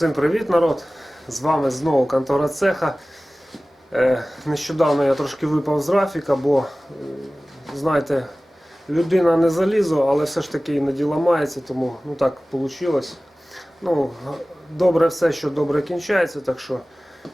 Всім привіт, народ! З вами знову контора цеха. Е, нещодавно я трошки випав з графіка, бо, е, знаєте, людина не залізо, але все ж таки іноді ламається, тому ну, так вийшло. Ну, добре все, що добре кінчається, так що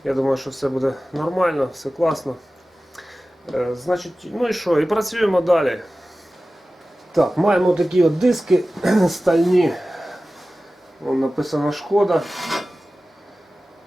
я думаю, що все буде нормально, все класно. Е, значить, ну і що, і працюємо далі. Так, маємо такі от диски стальні. Вон написано шкода.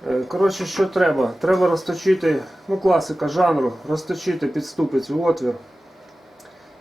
Е, Коротше, що треба? Треба розточити, ну класика жанру, розточити під ступицю отвір.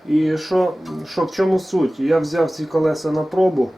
І що, що в чому суть? Я взяв ці колеса на пробу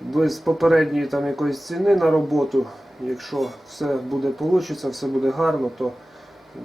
без попередньої там якоїсь ціни на роботу. Якщо все буде вийде, все буде гарно, то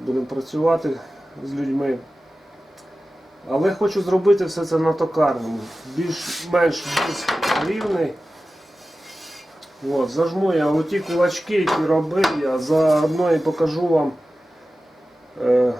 будемо працювати з людьми. Але хочу зробити все це на токарному. Більш-менш рівний. От, зажму я оті кулачки, які робив я, заодно і покажу вам, е,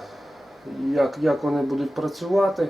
як, як вони будуть працювати.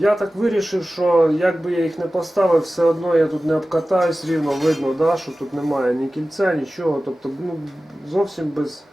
Я так вирішив, що як би я їх не поставив, все одно я тут не обкатаюсь, рівно видно, да, що тут немає ні кільця, нічого. Тобто ну, зовсім без.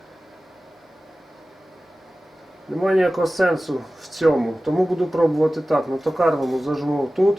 Немає ніякого сенсу в цьому. Тому буду пробувати так. На токарному зажму тут,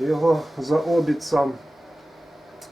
його за обід сам.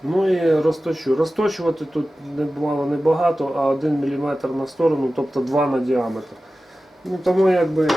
Ну і розточу. Розточувати тут не бувало небагато, а 1 мм на сторону, тобто 2 на діаметр. Ну тому якби. е,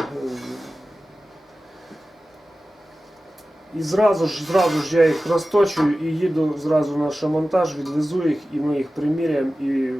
І зразу ж, зразу ж я їх розточую і їду зразу на шамонтаж, відвезу їх і ми їх приміряємо і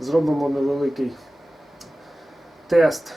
зробимо невеликий тест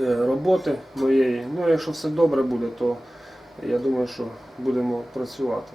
е, роботи моєї. Ну, якщо все добре буде, то я думаю, що будемо працювати.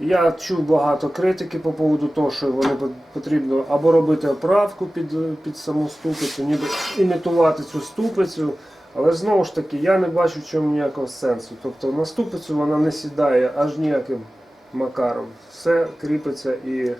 Я чув багато критики по поводу того, що вони потрібно або робити оправку під, під саму ступицю, ніби імітувати цю ступицю. Але знову ж таки, я не бачу в цьому ніякого сенсу. Тобто на ступицю вона не сідає аж ніяким макаром. Все кріпиться і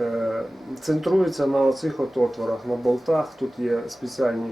е, центрується на оцих от отворах, на болтах. Тут є спеціальні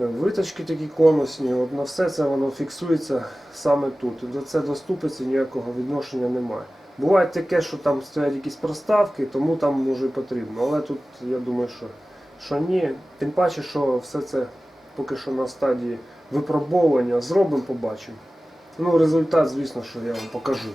е, виточки такі конусні. От на все це воно фіксується саме тут. До це до ступиці ніякого відношення немає. Буває таке, що там стоять якісь проставки, тому там може і потрібно. Але тут я думаю, що, що ні. Тим паче, що все це поки що на стадії випробовування. Зробимо, побачимо. Ну, результат, звісно, що я вам покажу.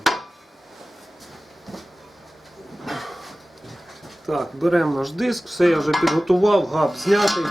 Так, беремо наш диск, все я вже підготував, габ знятий.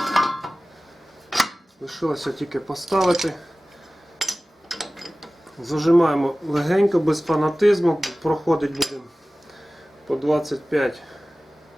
Лишилося тільки поставити. Зажимаємо легенько, без фанатизму, проходить будемо по 25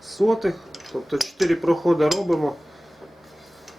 сотих, тобто 4 проходи робимо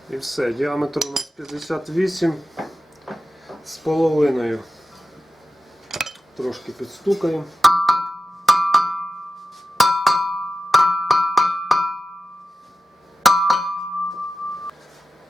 і все. Діаметр у нас 58 з половиною. Трошки підстукаємо.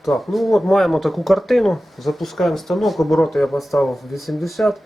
Так, ну от маємо таку картину. Запускаємо станок, обороти я поставив 80.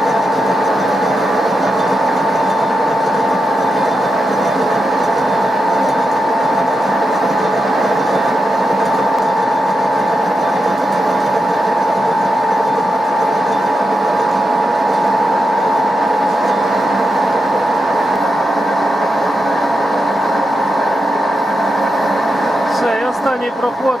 Останній проход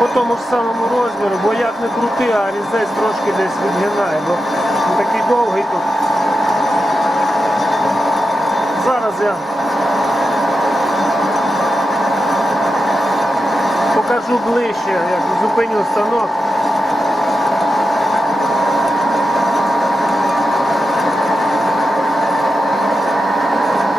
по тому ж самому розміру, бо як не крути, а різець трошки десь відгинає, бо такий довгий тут. Зараз я покажу ближче, як зупиню станок.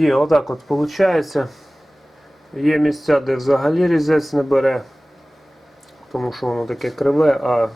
Є, отак от виходить. Є місця, де взагалі різець не бере. тому що воно таке криве, а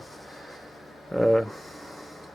е,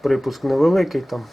припуск невеликий там.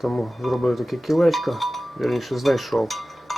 Тому зробив таке кілечко, вірніше знайшов.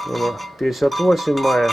Воно 58 має.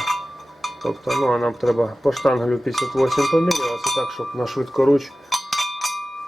Тобто ну, а нам треба по штангелю 58 помірювати, так, щоб на швидкоруч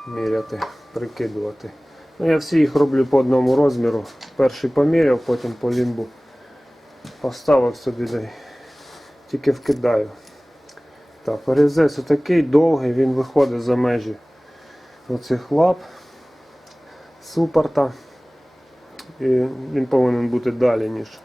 міряти, прикидувати. Ну, я всі їх роблю по одному розміру. Перший поміряв, потім по лімбу поставив собі тільки вкидаю. Так, порізець такий довгий, він виходить за межі оцих лап супорта. І він повинен бути далі, ніж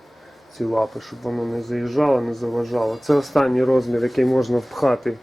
ці лапи, щоб воно не заїжджало, не заважало. Це останній розмір, який можна впхати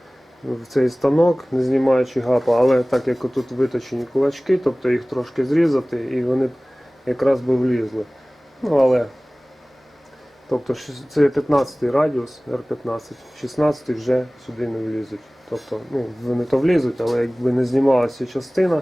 в цей станок, не знімаючи гапа, але так як тут виточені кулачки, тобто їх трошки зрізати і вони якраз би влізли. Ну але тобто це 15 радіус R15, 16 вже сюди не влізуть. Тобто, ну, вони то влізуть, але якби не знімалася частина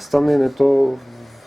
станини, то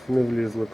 не влізли б.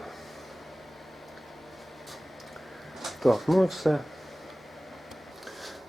Так, ну і все.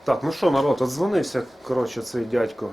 Так, ну що, народ, отдзвонився, коротше, цей дядько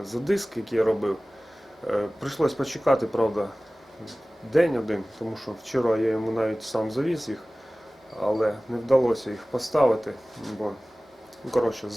е, за диск, який я робив. Е, Прийшлось почекати, правда, день один, тому що вчора я йому навіть сам завіз їх, але не вдалося їх поставити, бо коротше,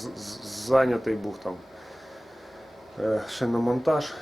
зайнятий був там е, ще на монтаж.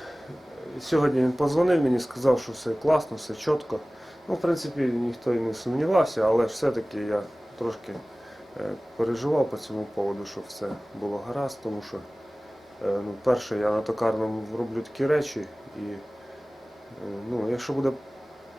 Сьогодні він позвонив мені, сказав, що все класно, все чітко. Ну, в принципі, ніхто і не сумнівався, але все-таки я трошки е, переживав по цьому поводу, щоб все було гаразд, тому що, е, ну, перше, я на токарному роблю такі речі, і ну, якщо буде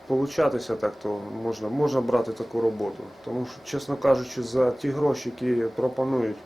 получатися так, то можна, можна брати таку роботу. Тому що, чесно кажучи, за ті гроші, які пропонують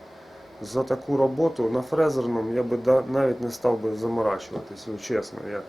за таку роботу на фрезерному, я би навіть не став би заморачуватись, ну, чесно. Я,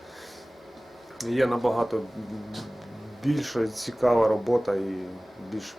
є набагато більша цікава робота і більш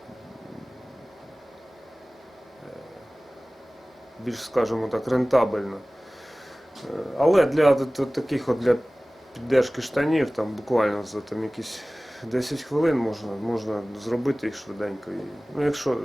більш, скажімо так, рентабельно. Е, Але для таких от для піддержки штанів, там буквально за там якісь 10 хвилин можна, можна зробити їх швиденько. І, ну, якщо,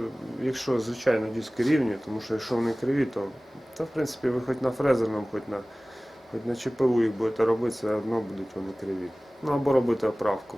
якщо, звичайно, диски рівні, тому що якщо вони криві, то, то в принципі ви хоч на фрезерному, хоч на, хоч на ЧПУ їх будете робити, все одно будуть вони криві. Ну або робити оправку.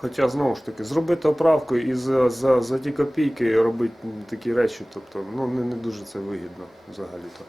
Хоча знову ж таки, зробити оправку і за, за, за ті копійки робити такі речі, тобто ну, не, не дуже це вигідно взагалі-то.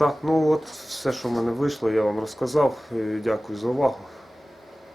Так, ну от все, що в мене вийшло, я вам розказав. Е, Дякую за увагу.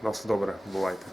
На все добре, бувайте.